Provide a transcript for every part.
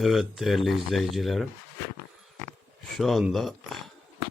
Evet değerli izleyicilerim. Şu anda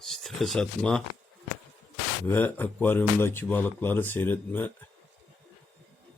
stres atma ve akvaryumdaki balıkları seyretme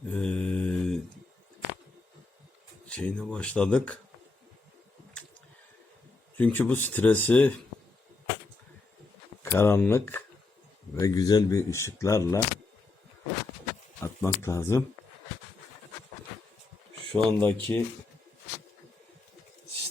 eee, şeyine başladık. Çünkü bu stresi karanlık ve güzel bir ışıklarla atmak lazım. Şu andaki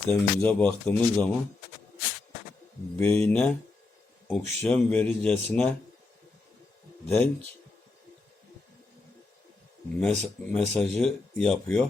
sistemimize baktığımız zaman beyne oksijen vericesine denk mes- mesajı yapıyor.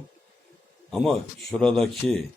Ama şuradaki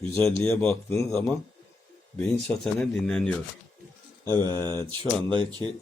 güzelliğe baktığın zaman beyin satene dinleniyor. Evet şu andaki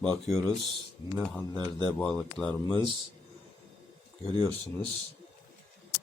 bakıyoruz ne hallerde balıklarımız görüyorsunuz.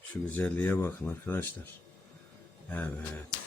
Şu güzelliğe bakın arkadaşlar. Evet.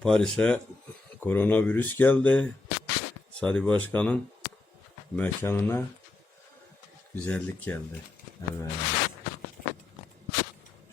Paris'e koronavirüs geldi. Sarı Başkan'ın mekanına güzellik geldi. Evet.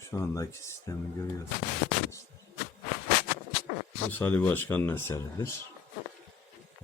Şu andaki sistemi görüyorsunuz. Bu Salih Başkan'ın eseridir.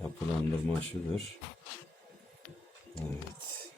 Yapılandırma şudur. Evet.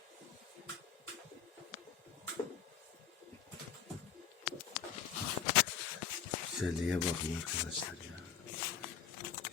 Güzelliğe bakın arkadaşlar ya.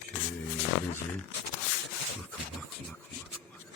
Şöylece bakın bakın bakın bakın bakın.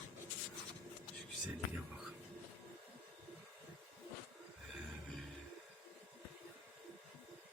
Şu güzelliğe bakın.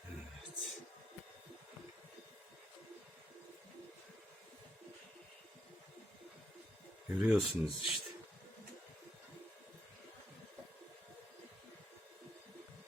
Evet. Görüyorsunuz işte.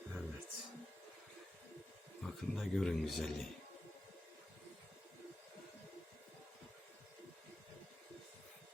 Evet. Bakın da görün güzelliği.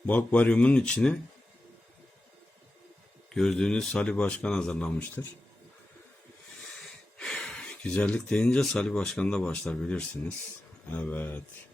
Bu akvaryumun içini gördüğünüz Salih Başkan hazırlamıştır. Güzellik deyince Salih Başkan da başlar bilirsiniz. Evet.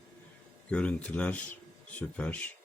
Görüntüler süper.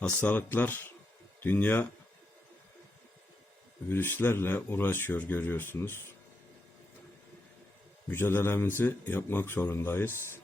Hastalıklar dünya virüslerle uğraşıyor görüyorsunuz. Mücadelemizi yapmak zorundayız.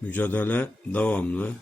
Mücadele devamlı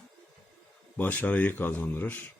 başarıyı kazandırır.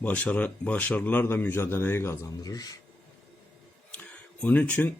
Başarı, başarılar da mücadeleyi kazandırır. Onun için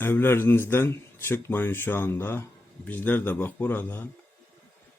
evlerinizden çıkmayın şu anda. Bizler de bak burada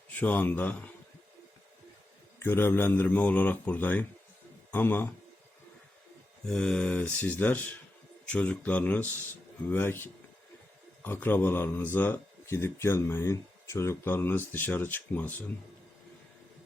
şu anda görevlendirme olarak buradayım. Ama eee, sizler çocuklarınız ve akrabalarınıza gidip gelmeyin. Çocuklarınız dışarı çıkmasın.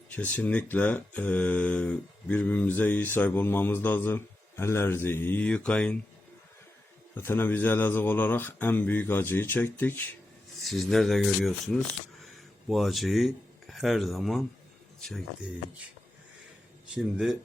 Kesinlikle eee, birbirimize iyi sahip olmamız lazım. Ellerinizi iyi yıkayın. Zaten biz Elazığ olarak en büyük acıyı çektik. Sizler de görüyorsunuz. Bu acıyı her zaman çektik. Şimdi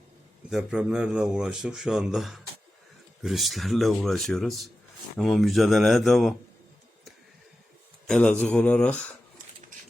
depremlerle uğraştık. Şu anda virüslerle uğraşıyoruz. Ama mücadeleye devam. Elazığ olarak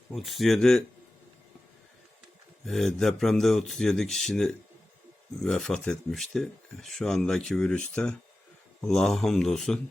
37 e, depremde 37 kişi vefat etmişti. Şu andaki virüste Allah'a hamdolsun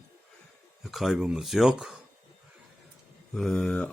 kaybımız yok. E,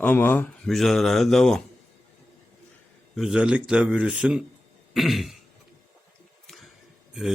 ama mücadeleye devam. Özellikle virüsün e,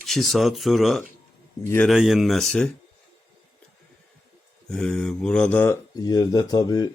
iki saat sonra yere inmesi. E, burada yerde tabi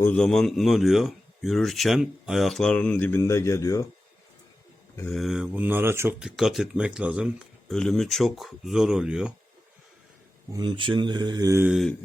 o zaman ne oluyor? Yürürken ayaklarının dibinde geliyor. E, bunlara çok dikkat etmek lazım. Ölümü çok zor oluyor. Onun için e,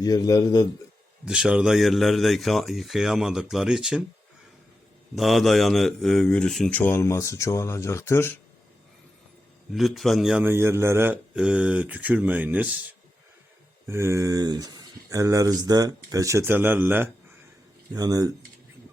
yerleri de dışarıda yerleri de yıka, yıkayamadıkları için daha da yani e, virüsün çoğalması çoğalacaktır. Lütfen yanı yerlere e, tükürmeyiniz. E, ellerinizde peçetelerle yani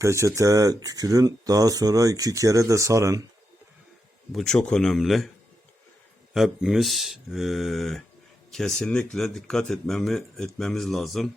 peçeteye tükürün. Daha sonra iki kere de sarın. Bu çok önemli. Hepimiz e, kesinlikle dikkat etmemi, etmemiz lazım.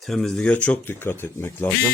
Temizliğe çok dikkat etmek lazım.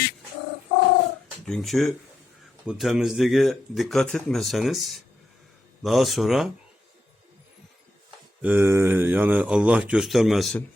Çünkü bu temizliğe dikkat etmeseniz Daha sonra e, yani Allah göstermesin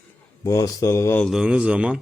bu hastalığı aldığınız zaman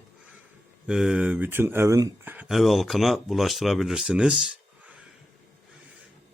e, bütün evin ev halkına bulaştırabilirsiniz.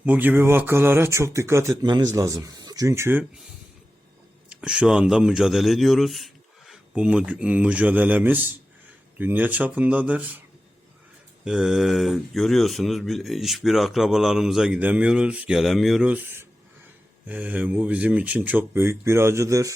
Bu gibi vakalara çok dikkat etmeniz lazım. Çünkü şu anda mücadele ediyoruz. Bu mücadelemiz dünya çapındadır. Ee, görüyorsunuz bir, hiçbir akrabalarımıza gidemiyoruz, gelemiyoruz. Ee, bu bizim için çok büyük bir acıdır.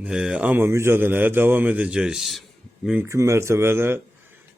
Ee, ama mücadeleye devam edeceğiz. Mümkün mertebede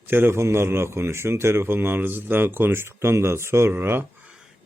telefonlarla konuşun. Telefonlarınızla konuştuktan da sonra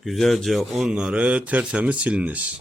güzelce onları tertemiz siliniz.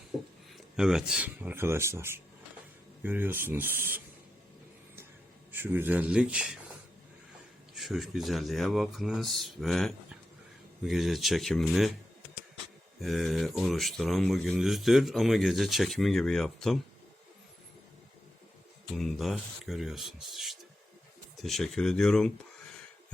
Evet arkadaşlar. Görüyorsunuz. Şu güzellik. Şu güzelliğe bakınız ve bu gece çekimini eee, oluşturan bu gündüzdür ama gece çekimi gibi yaptım. Bunu da görüyorsunuz işte. Teşekkür ediyorum.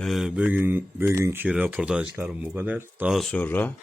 Eee, bugün bugünkü röportajlarım bu kadar. Daha sonra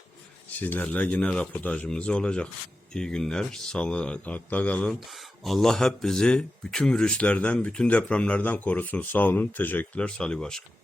sizlerle yine röportajımız olacak. İyi günler, sağlıkla kalın. Allah hep bizi bütün virüslerden, bütün depremlerden korusun. Sağ olun, teşekkürler Salih Başkan.